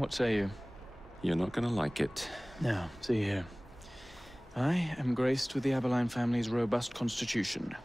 Well, what say you? You're not gonna like it. Now, see here. I am graced with the Abberline family's robust constitution.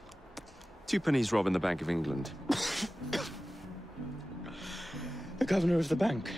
Twopenny's robbing the Bank of England. The governor of the bank.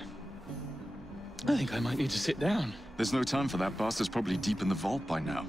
I think I might need to sit down. There's no time for that. Bastard's probably deep in the vault by now.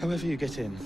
However you get in.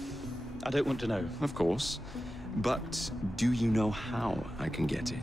I don't want to know. Of course. But do you know how I can get in?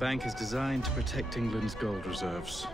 Bank is designed to protect England's gold reserves.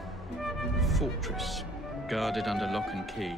Fortress, guarded under lock and key.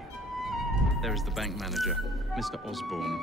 There is the bank manager, Mr. Osborne.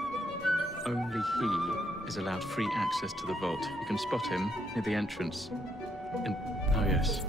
Only he is allowed free access to the vault. You can spot him near the entrance. And, oh yes,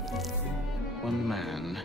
one man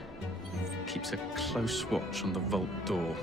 keeps a close watch on the vault door.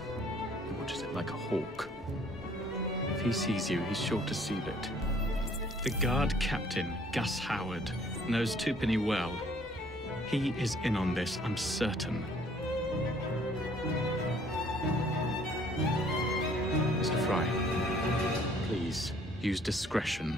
He watches it like a hawk. If he sees you, he's sure to seal it. The guard captain, Gus Howard, knows Twopenny well. He is in on this, I'm certain. Mr. Frye, please use discretion.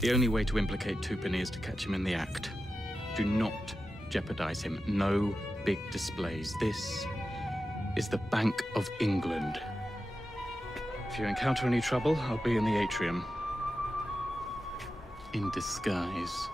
The only way to implicate Twopenny is to catch him in the act. Do not jeopardize him. No big displays. This is the Bank of England. If you encounter any trouble, I'll be in the atrium in disguise.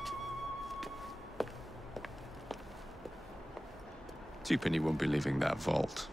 Twopenny won't be leaving that vault.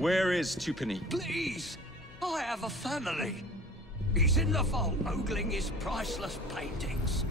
Where is Twopenny? Please! I have a family. He's in the vault ogling his priceless paintings.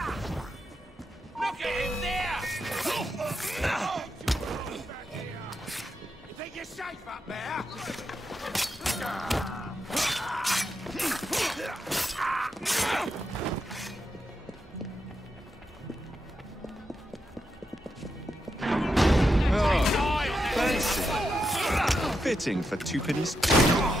Fitting for Twopenny's.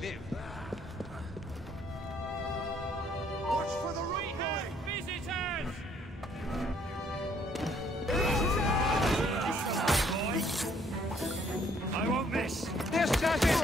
Live. Watch for the rope Visitors! I won't miss. This does it!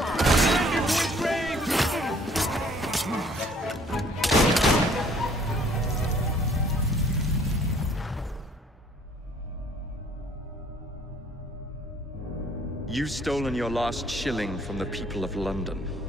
Send him with rage! You've stolen your last shilling from the people of London.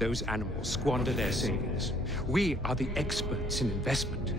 Those animals squander their savings. We are the experts in investment.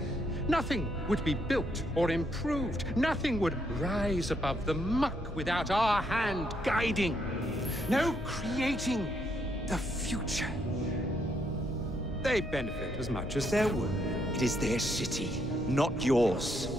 Nothing would be built or improved. Nothing would rise above the muck without our hand guiding. No creating the future. They benefit as much as their work. It is their city, not yours.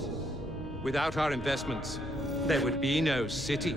Without our investments, there would be no city.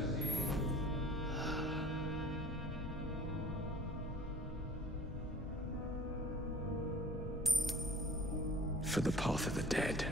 For the path of the dead.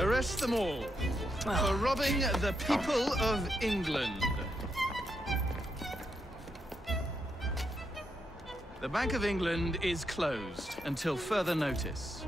Arrest them all for robbing the people of England. The Bank of England is closed until further notice.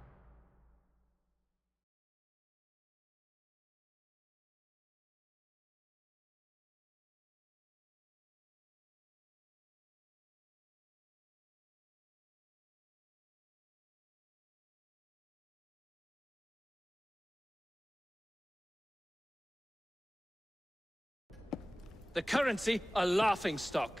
The currency a laughing stock.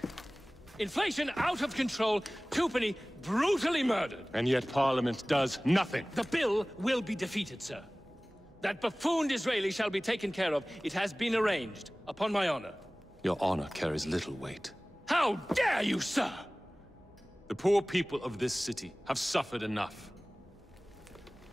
Inflation out of control, Twopenny brutally murdered. And yet Parliament does nothing. The bill will be defeated, sir. That buffoon Disraeli shall be taken care of. It has been arranged, upon my honor. Your honor carries little weight. How dare you, sir! The poor people of this city have suffered enough.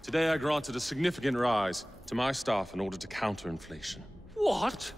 Today I granted a significant rise to my staff in order to counter inflation. What?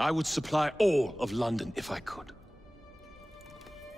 I would supply all of London if I could.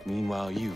Meanwhile, you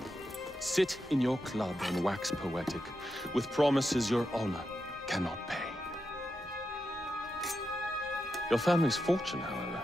sit in your club and wax poetic with promises your honor cannot pay. Your family's fortune, however.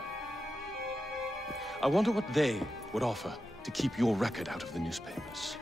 I wonder what they would offer to keep your record out of the newspapers.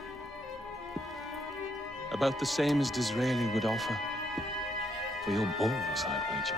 About the same as Disraeli would offer for your balls, I'd wager.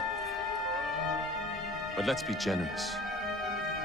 But let's be generous.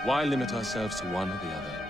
Why limit ourselves to one or the other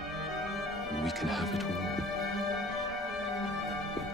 when we can have it all?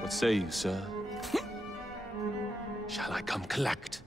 What say you, sir? Shall I come collect?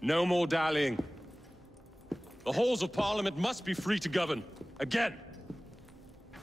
No more dallying. The halls of Parliament must be free to govern. Again.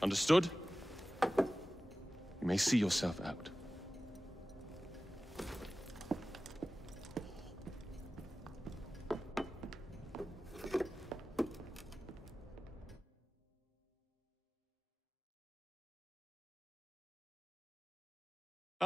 Understood? You may see yourself out.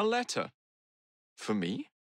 A letter? For me?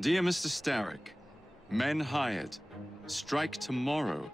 Dear Mr. Starrick, men hired. Strike tomorrow.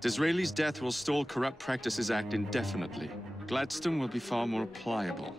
Disraeli's death will stall Corrupt Practices Act indefinitely. Gladstone will be far more pliable.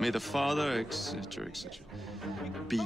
May the father, etc., etc. be.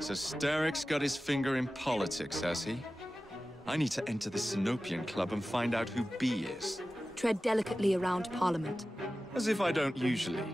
So Starrick's got his finger in politics, has he? I need to enter the Sinopian Club and find out who B is. Tread delicately around Parliament. As if I don't usually.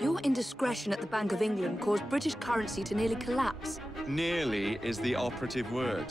Your indiscretion at the Bank of England caused British currency to nearly collapse. Nearly is the operative word.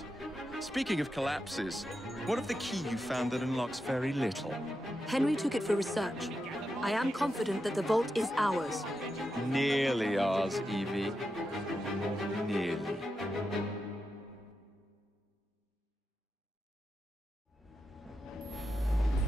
Speaking of collapses, what of the key you found that unlocks very little? Henry took it for research. I am confident that the vault is ours. Nearly ours, Evie. Nearly.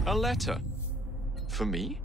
A letter? For me?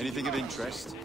Anything of interest?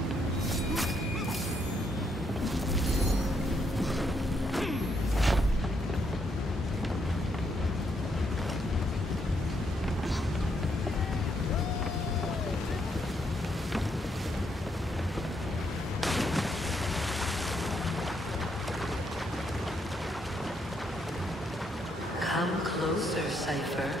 Closer, Cypher.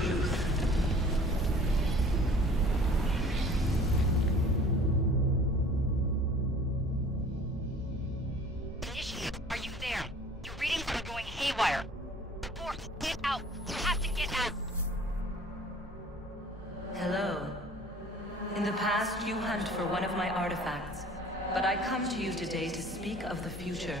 Past, you hunt for one of my artifacts. But I come to you today to speak of the future.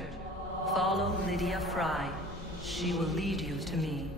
Follow Lydia Frye. She will lead you to me.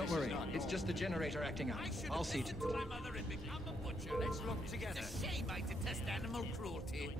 Don't worry, it's just the generator acting up. I should I'll have see to listened to my mother and become a butcher. Let's look together. It's a shame I detest animal cruelty.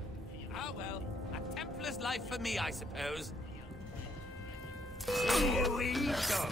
Ah well, a Templar's life for me, I suppose. Here we go.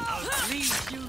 I'll please you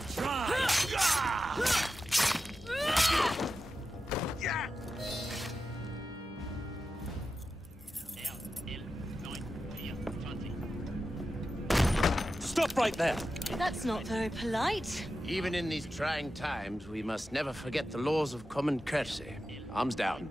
Stop right there! That's not very polite. Even in these trying times, we must never forget the laws of common courtesy. Arms down.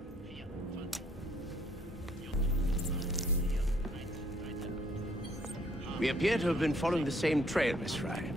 We appear to have been following the same trail, Miss Frye.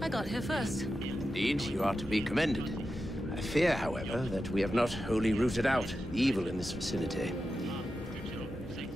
I got here first. Indeed, you are to be commended. I fear, however, that we have not wholly rooted out evil in this vicinity.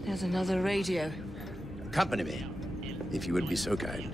There's another radio. Accompany me, if you would be so kind.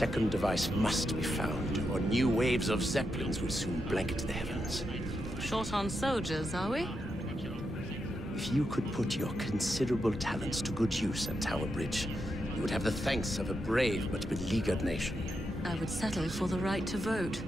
Second device must be found, or new waves of Zeppelins will soon blanket the heavens. Short on soldiers, are we? If you could put your considerable talents to good use at Tower Bridge, you would have the thanks of a brave but beleaguered nation. I would settle for the right to vote.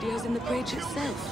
Radio's in the bridge itself,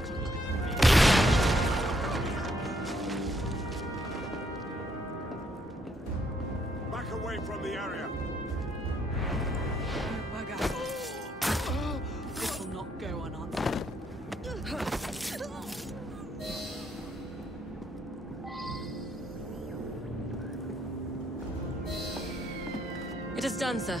done, sir.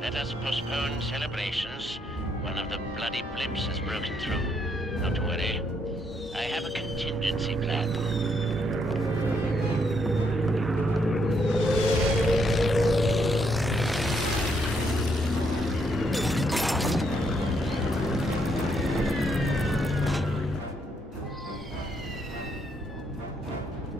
Let us postpone celebrations. One of the bloody blimps has broken through. Not to worry. I have a contingency plan.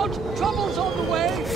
Out! Trouble's on the way!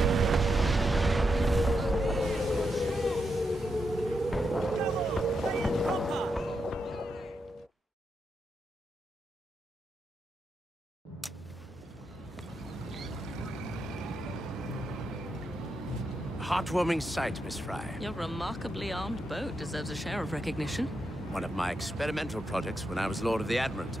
Heartwarming sight, Miss Frye. Your remarkably armed boat deserves a share of recognition. One of my experimental projects when I was Lord of the Admiralty.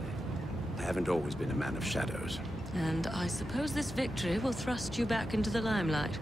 I haven't always been a man of shadows. And I suppose this victory will thrust you back into the limelight.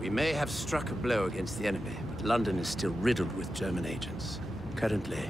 We may have struck a blow against the enemy, but London is still riddled with German agents. Currently,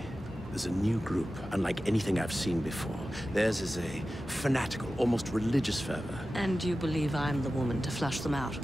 there's a new group, unlike anything I've seen before. Theirs is a fanatical, almost religious fervor. And you believe I'm the woman to flush them out?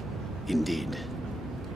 Indeed.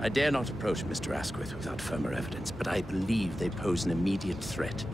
I dare not approach Mr. Asquith without firmer evidence, but I believe they pose an immediate threat.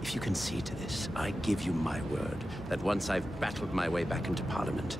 If you concede to this, I give you my word that once I've battled my way back into Parliament,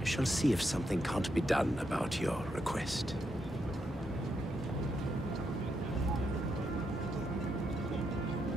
I shall see if something can't be done about your request.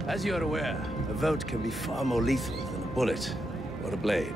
As you are aware, a vote can be far more lethal than a bullet or a blade.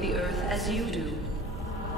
The earth as you do.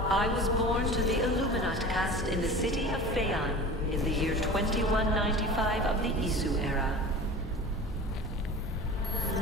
I was born to the Illuminat caste in the city of Phaon in the year 2195 of the Isu era.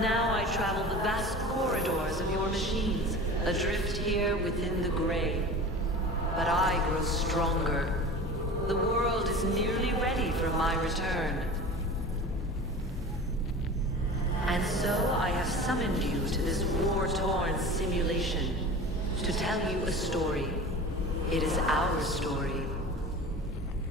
Now I travel the vast corridors of your machines, adrift here within the gray. But I grow stronger. The world is nearly ready for my return. To tell you a story. It is our story.